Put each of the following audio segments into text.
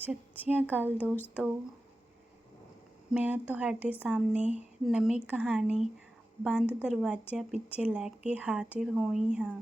ਸਤਿ ਸ਼੍ਰੀ ਅਕਾਲ ਦੋਸਤੋ, ਮੈਂ ਤੁਹਾਡੇ ਸਾਹਮਣੇ ਨਵੀਂ ਕਹਾਣੀ ਬੰਦ ਦਰਵਾਜ਼ਿਆਂ ਪਿੱਛੇ ਲੈ ਕੇ ਹਾਜ਼ਰ ਹੋਈ ਹਾਂ।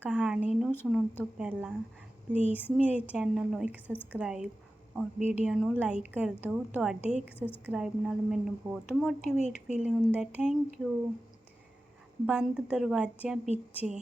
ਕਹਾਣੀ ਨੂੰ ਸੁਣਨ ਤੋਂ ਪਹਿਲਾਂ ਪਲੀਜ਼ ਮੇਰੇ ਚੈਨਲ ਨੂੰ ਇੱਕ ਸਬਸਕ੍ਰਾਈਬ ਔਰ ਵੀਡੀਓ ਨੂੰ ਲਾਈਕ ਕਰ ਦਿਓ। ਤੁਹਾਡੇ ਇੱਕ ਸਬਸਕ੍ਰਾਈਬ ਨਾਲ ਮੈਨੂੰ ਬਹੁਤ ਮੋਟੀਵੇਟ ਫੀਲ ਹੁੰਦਾ। ਥੈਂਕ ਯੂ ਬੰਦ ਦਰਵਾਜ਼ਿਆਂ ਪਿੱਛੇ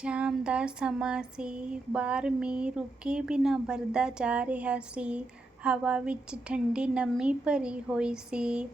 ਸ਼ਾਮ ਦਾ ਸਮਾਂ ਸੀ, ਬਾਹਰ ਮੀਂਹ ਰੁਕੇ ਬਿਨਾਂ ਵਰਦਾ ਜਾ ਰਿਹਾ ਸੀ। ਹਵਾ ਵਿੱਚ ਠੰਡੀ ਨਮੀ ਭਰੀ ਹੋਈ ਸੀ।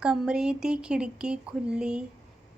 ਕਮਰੇ ਦੀ ਖਿੜਕੀ ਖੁੱਲ੍ਹੀ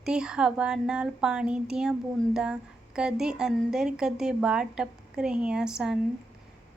ਤੇ ਹਵਾ ਨਾਲ ਪਾਣੀ ਦੀਆਂ ਬੂੰਦਾਂ ਕਦੇ ਅੰਦਰ, ਕਦੇ ਬਾਹਰ ਟਪਕ ਰਹੀਆਂ ਸਨ।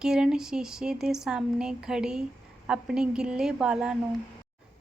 ਕਿਰਨ ਸ਼ੀਸ਼ੇ ਦੇ ਸਾਹਮਣੇ ਖੜ੍ਹੀ ਆਪਣੇ ਗਿੱਲੇ ਵਾਲਾਂ ਨੂੰ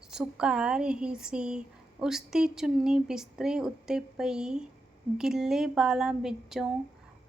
ਸੁਕਾ ਰਹੀ ਸੀ। ਉਸਦੀ ਚੁੰਨੀ ਬਿਸਤਰੇ ਉੱਤੇ ਪਈ ਗਿੱਲੇ ਵਾਲਾਂ ਵਿੱਚੋਂ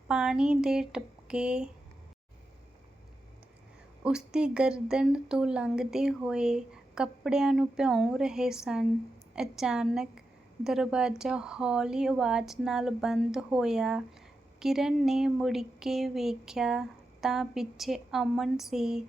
ਪਾਣੀ ਦੇ ਟਪਕੇ ਉਸਦੀ ਗਰਦਨ ਤੋਂ ਲੰਘਦੇ ਹੋਏ ਕੱਪੜਿਆਂ ਨੂੰ ਭਿਉਂ ਰਹੇ ਸਨ। ਅਚਾਨਕ ਦਰਵਾਜ਼ਾ ਹੌਲੀ ਆਵਾਜ਼ ਨਾਲ ਬੰਦ ਹੋਇਆ। ਕਿਰਨ ਨੇ ਮੁੜ ਕੇ ਵੇਖਿਆ ਤਾਂ ਪਿੱਛੇ ਅਮਨ ਸੀ।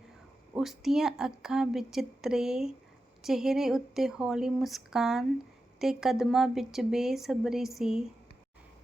ਉਸਦੀਆਂ ਅੱਖਾਂ ਵਿੱਚ ਤ੍ਰੇਹ ਚਿਹਰੇ ਉੱਤੇ ਹੌਲੀ ਮੁਸਕਾਨ ਤੇ ਕਦਮਾਂ ਵਿੱਚ ਬੇਸਬਰੀ ਸੀ।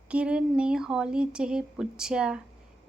ਕਿਰਨ ਨੇ ਹੌਲੀ ਜਿਹੇ ਪੁੱਛਿਆ,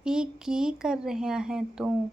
ਇਹ ਕੀ ਕਰ ਰਿਹਾ ਹੈ ਤੂੰ?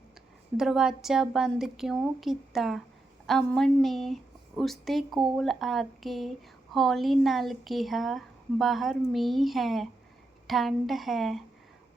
ਦਰਵਾਜ਼ਾ ਬੰਦ ਕਿਉਂ ਕੀਤਾ? ਅਮਨ ਨੇ ਉਸਦੇ ਕੋਲ ਆ ਕੇ ਹੌਲੀ ਨਾਲ ਕਿਹਾ, ਬਾਹਰ ਮੀਂਹ ਹੈ, ਠੰਡ ਹੈ,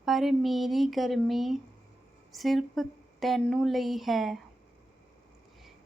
ਪਰ ਮੇਰੀ ਗਰਮੀ ਸਿਰਫ ਤੈਨੂੰ ਲਈ ਹੈ।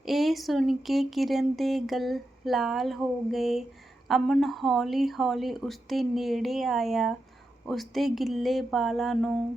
ਇਹ ਸੁਣ ਕੇ ਕਿਰਨ ਦੇ ਗਲ ਲਾਲ ਹੋ ਗਏ। ਅਮਨ ਹੌਲੀ ਹੌਲੀ ਉਸਦੇ ਨੇੜੇ ਆਇਆ। ਉਸਦੇ ਗਿੱਲੇ ਵਾਲਾਂ ਨੂੰ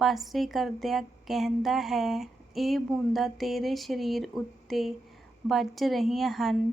ਪਾਸੇ ਕਰਦਿਆਂ ਕਹਿੰਦਾ ਹੈ, ਇਹ ਬੂੰਦਾਂ ਤੇਰੇ ਸਰੀਰ ਉੱਤੇ ਵੱਜ ਰਹੀਆਂ ਹਨ,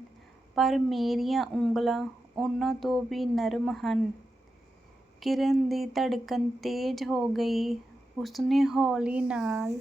ਪਰ ਮੇਰੀਆਂ ਉਂਗਲਾਂ ਉਹਨਾਂ ਤੋਂ ਵੀ ਨਰਮ ਹਨ। ਕਿਰਨ ਦੀ ਧੜਕਨ ਤੇਜ਼ ਹੋ ਗਈ। ਉਸਨੇ ਹੌਲੀ ਨਾਲ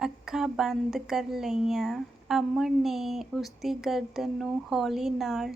ਅੱਖਾਂ ਬੰਦ ਕਰ ਲਈਆਂ। ਅਮਨ ਨੇ ਉਸਦੀ ਗਰਦਨ ਨੂੰ ਹੌਲੀ ਨਾਲ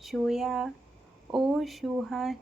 ਛੂਹਿਆ, ਉਹ ਛੂਹਾ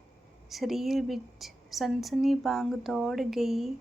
ਸਰੀਰ ਵਿੱਚ ਸਨਸਨੀ ਵਾਂਗ ਦੌੜ ਗਈ।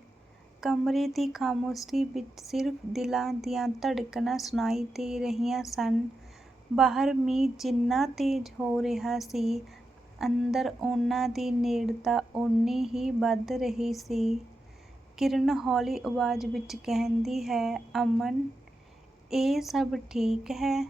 ਕਮਰੇ ਦੀ ਖਾਮੋਸ਼ੀ ਵਿੱਚ ਸਿਰਫ ਦਿਲਾਂ ਦੀਆਂ ਧੜਕਣਾਂ ਸੁਣਾਈ ਦੇ ਰਹੀਆਂ ਸਨ। ਬਾਹਰ ਮੀਂਹ ਜਿੰਨਾ ਤੇਜ਼ ਹੋ ਰਿਹਾ ਸੀ, ਅੰਦਰ ਉਹਨਾਂ ਦੀ ਨੇੜਤਾ ਓਨੀ ਹੀ ਵੱਧ ਰਹੀ ਸੀ। ਕਿਰਨ ਹੌਲੀ ਆਵਾਜ਼ ਵਿੱਚ ਕਹਿੰਦੀ ਹੈ, ਅਮਨ, ਇਹ ਸਭ ਠੀਕ ਹੈ?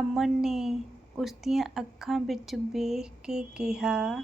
ਅਮਨ ਨੇ ਉਸ ਦੀਆਂ ਅੱਖਾਂ ਵਿੱਚ ਵੇਖ ਕੇ ਕਿਹਾ,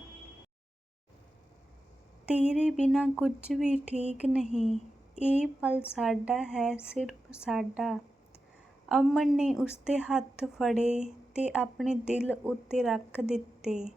ਤੇਰੇ ਬਿਨਾਂ ਕੁਝ ਵੀ ਠੀਕ ਨਹੀਂ। ਇਹ ਪਲ ਸਾਡਾ ਹੈ, ਸਿਰਫ ਸਾਡਾ। ਅਮਨ ਨੇ ਉਸਦੇ ਹੱਥ ਫੜੇ ਤੇ ਆਪਣੇ ਦਿਲ ਉੱਤੇ ਰੱਖ ਦਿੱਤੇ।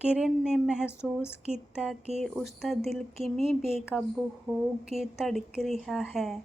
ਕਿਰਨ ਨੇ ਮਹਿਸੂਸ ਕੀਤਾ ਕਿ ਉਸਦਾ ਦਿਲ ਕਿਵੇਂ ਬੇਕਾਬੂ ਹੋ ਕੇ ਧੜਕ ਰਿਹਾ ਹੈ।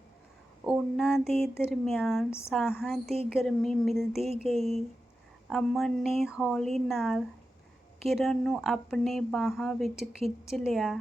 ਉਹਨਾਂ ਦੇ ਦਰਮਿਆਨ ਸਾਹਾਂ ਦੀ ਗਰਮੀ ਮਿਲਦੀ ਗਈ। ਅਮਨ ਨੇ ਹੌਲੀ ਨਾਲ ਕਿਰਨ ਨੂੰ ਆਪਣੇ ਬਾਹਾਂ ਵਿੱਚ ਖਿੱਚ ਲਿਆ।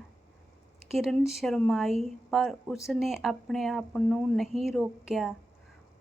ਕਿਰਨ ਸ਼ਰਮਾਈ, ਪਰ ਉਸਨੇ ਆਪਣੇ ਆਪ ਨੂੰ ਨਹੀਂ ਰੋਕਿਆ।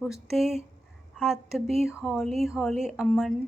ਉਸਦੇ ਹੱਥ ਵੀ ਹੌਲੀ ਹੌਲੀ ਅਮਨ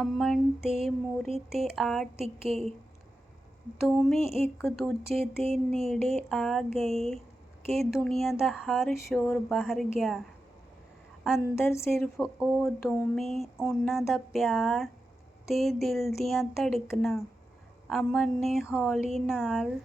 ਅਮਨ ਦੇ ਮੋਢੇ ਤੇ ਆ ਟਿਕੇ। ਦੋਵੇਂ ਇੱਕ ਦੂਜੇ ਦੇ ਨੇੜੇ ਆ ਗਏ ਕਿ ਦੁਨੀਆ ਦਾ ਹਰ ਸ਼ੋਰ ਬਾਹਰ ਗਿਆ। ਅੰਦਰ ਸਿਰਫ ਉਹ ਦੋਵੇਂ, ਉਹਨਾਂ ਦਾ ਪਿਆਰ ਤੇ ਦਿਲ ਦੀਆਂ ਧੜਕਣਾਂ। ਅਮਨ ਨੇ ਹੌਲੀ ਨਾਲ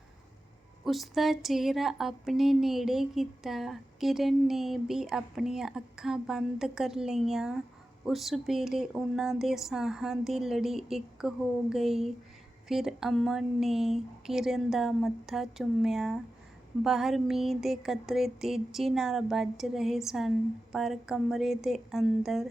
ਉਸਦਾ ਚਿਹਰਾ ਆਪਣੇ ਨੇੜੇ ਕੀਤਾ। ਕਿਰਨ ਨੇ ਵੀ ਆਪਣੀਆਂ ਅੱਖਾਂ ਬੰਦ ਕਰ ਲਈਆਂ। ਉਸ ਵੇਲੇ ਉਹਨਾਂ ਦੇ ਸਾਹਾਂ ਦੀ ਲੜੀ ਇੱਕ ਹੋ ਗਈ। ਫਿਰ ਅਮਨ ਨੇ ਕਿਰਨ ਦਾ ਮੱਥਾ ਚੁੰਮਿਆ। ਬਾਹਰ ਮੀਂਹ ਦੇ ਕਤਰੇ ਤੇਜ਼ੀ ਨਾਲ ਵੱਜ ਰਹੇ ਸਨ, ਪਰ ਕਮਰੇ ਦੇ ਅੰਦਰ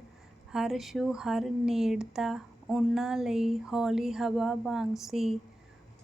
ਹਰ ਛੂਹ ਹਰ ਨੇੜਤਾ ਉਹਨਾਂ ਲਈ ਹੌਲੀ ਹਵਾ ਵਾਂਗ ਸੀ।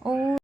ਉਹ